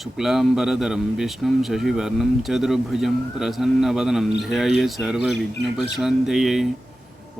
शुक्लाम्बरधरं विष्णुं शशिवर्णं चतुर्भुजं प्रसन्नवदनं ध्याये सर्वविघ्नोपशान्तये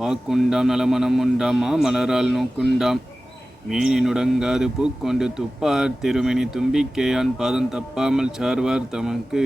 வாக்குண்டாம் நலமனம் உண்டாம் மாமலரால் நோக்குண்டாம் மீனினுடங்காது பூக்கொண்டு துப்பார் திருமணி தும்பிக்கையான் பாதம் தப்பாமல் சார்வார் தமக்கு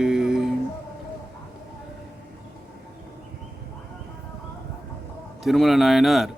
திருமல நாயனார்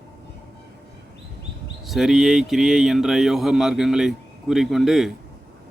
சரியை கிரியை என்ற யோக மார்க்கங்களை கூறிக்கொண்டு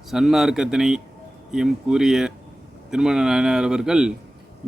சன்மார்க்கத்தினை எம் கூறிய திருமண நாயனார் அவர்கள்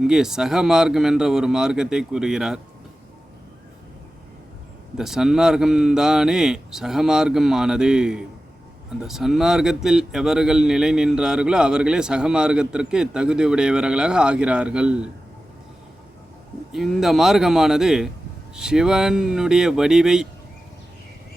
இங்கே சக மார்க்கம் என்ற ஒரு மார்க்கத்தை கூறுகிறார். இந்த சன்மார்க்கம்தானே சகமார்க்கம் ஆனது. அந்த சன்மார்க்கத்தில் எவர்கள் நிலை நின்றார்களோ அவர்களே சகமார்க்கத்திற்கு தகுதி உடையவர்களாக ஆகிறார்கள். இந்த மார்க்கமானது சிவனுடைய வடிவை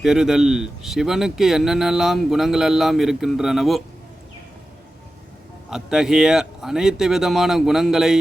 பெறுதல். சிவனுக்கு என்னென்னலாம் குணங்களெல்லாம் இருக்கின்றனவோ அத்தகைய அனைத்து விதமான குணங்களை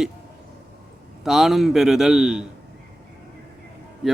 தானும் பெறுதல்.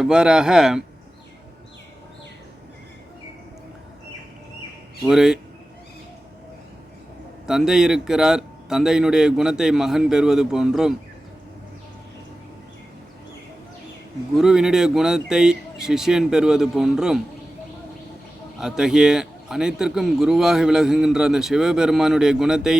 எவ்வாறாக ஒரு தந்தை இருக்கிறார் தந்தையினுடைய குணத்தை மகன் பெறுவது போன்றும் குருவினுடைய குணத்தை சிஷ்யன் பெறுவது போன்றும் அத்தகைய அனைத்திற்கும் குருவாக விளங்குகின்ற அந்த சிவபெருமானுடைய குணத்தை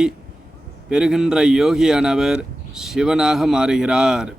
பெறுகின்ற யோகியானவர் சிவனாக மாறுகிறார்.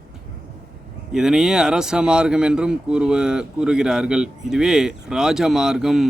இதனையே அரச மார்க்கம் என்றும் கூறுவ கூறுகிறார்கள். இதுவே ராஜமார்க்கம்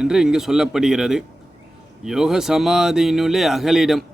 என்று இங்கு சொல்லப்படுகிறது. யோக சமாதியினுள்ளே அகலிடம்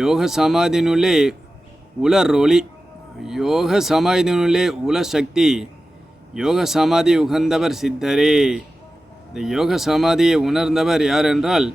யோக சமாதியினுள்ளே உலர் ஒளி யோக சமாதியினுள்ளே உல சக்தி யோக சமாதி உகந்தவர் சித்தரே. இந்த யோக சமாதியை உணர்ந்தவர் யார் என்றால்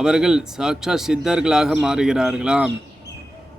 அவர்கள் சாட்சா சித்தர்களாக மாறுகிறார்களாம்.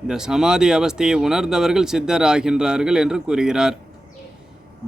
இந்த சமாதி அவஸ்தையை உணர்ந்தவர்கள் சித்தர் ஆகின்றார்கள் என்று கூறுகிறார்.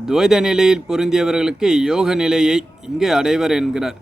துவைத நிலையில் பொருந்தியவர்களுக்கு யோக நிலையை இங்கே அடைவர் என்கிறார்.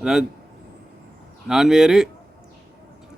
அதாவது நான் வேறு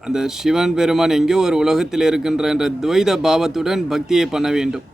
அந்த சிவன் பெருமான் எங்கேயோ ஒரு உலகத்தில் இருக்கின்ற என்ற துவைத பாவத்துடன் பக்தியை பண்ண வேண்டும்.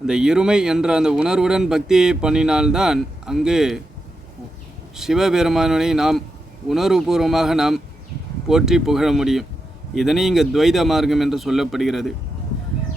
அந்த இருமை என்ற அந்த உணர்வுடன் பக்தியை பண்ணினால்தான் அங்கு சிவபெருமானனை நாம் உணர்வுபூர்வமாக நாம் போற்றி புகழ முடியும். இதனை இங்கே துவைத மார்க்கம் என்று சொல்லப்படுகிறது.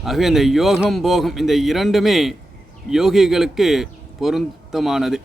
ஆகவே இந்த யோகம் போகம் இந்த இரண்டுமே யோகிகளுக்கு பொருத்தமானது.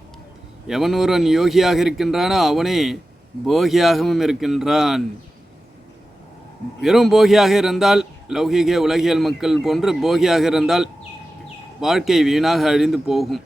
எவன் ஒருவன் யோகியாக இருக்கின்றானோ அவனே போகியாகவும் இருக்கின்றான். வெறும் போகியாக இருந்தால் லௌகிக உலகியல் மக்கள் போன்று போகியாக இருந்தால் வாழ்க்கை வீணாக அழிந்து போகும்.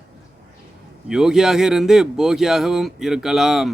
யோகியாக இருந்து போகியாகவும் இருக்கலாம்.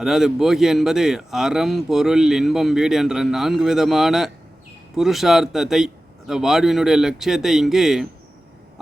அதாவது போகி என்பது அறம் பொருள் இன்பம் வீடு என்ற நான்கு விதமான புருஷார்த்தத்தை அந்த வாழ்வினுடைய லட்சியத்தை இங்கு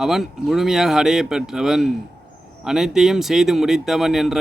அவன் முழுமையாக அடைய பெற்றவன். அனைத்தையும் செய்து முடித்தவன் என்ற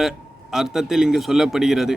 அர்த்தத்தில் இங்கு சொல்லப்படுகிறது.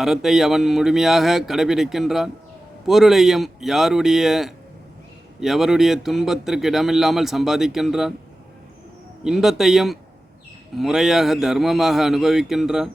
அறத்தை அவன் முழுமையாக கடைபிடிக்கின்றான். பொருளையும் யாருடைய எவருடைய துன்பத்திற்கு இடமில்லாமல் சம்பாதிக்கின்றான். இன்பத்தையும் முறையாக தர்மமாக அனுபவிக்கின்றான்.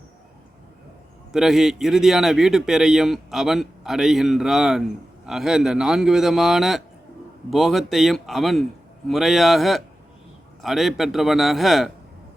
பிறகு இறுதியான வீடு பேரையும் அவன் அடைகின்றான். ஆக இந்த நான்கு விதமான போகத்தையும் அவன் முறையாக அடைபெற்றவனாக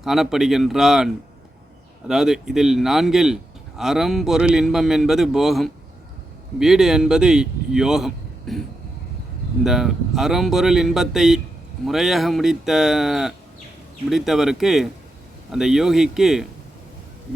காணப்படுகின்றான். அதாவது இதில் நான்கில் அறம் பொருள் இன்பம் என்பது போகம் வீடு என்பது யோகம். இந்த அறம் பொருள் இன்பத்தை முறையாக முடித்த முடித்தவருக்கு அந்த யோகிக்கு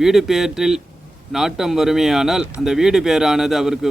வீடு பேற்றில் நாட்டம் வறுமையானால் அந்த வீடு பேரானது அவருக்கு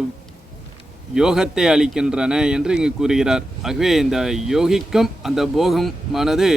யோகத்தை அளிக்கின்றன என்று இங்கு கூறுகிறார். ஆகவே இந்த யோகிக்கும் அந்த போகமானது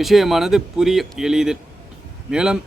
விஷயமானது புரியும் எளிதில் மேலும்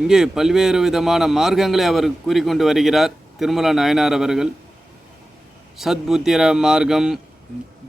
இங்கே பல்வேறு விதமான மார்க்கங்களை அவர் கூறிக்கொண்டு வருகிறார். திருமல நாயனார் அவர்கள் சத்புத்திர மார்க்கம்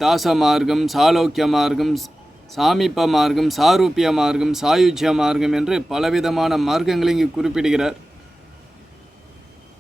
தாச மார்க்கம் சாலோக்கிய மார்க்கம் சாமிப்ப மார்க்கம் சாரூபிய மார்க்கம் சாயுஜ்ய மார்க்கம் என்று பலவிதமான மார்க்கங்களை இங்கு குறிப்பிடுகிறார்.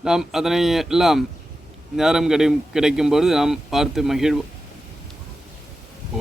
நாம் அதனை எல்லாம் நேரம் கிடை கிடைக்கும் பொழுது நாம் பார்த்து மகிழ்வோம்.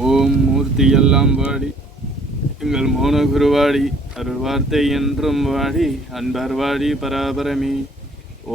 ஓம் மூர்த்தி எல்லாம் வாடி எங்கள் மோன குருவாடி அருள் வார்த்தை என்றும் வாடி அன்பர் வாடி பராபரமி.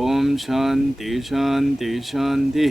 ஓம் சாந்தி சாந்தி சாந்தி.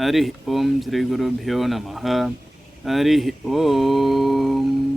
ஹரி ஓம் ஸ்ரீ குருபியோ நமஹா. and he oh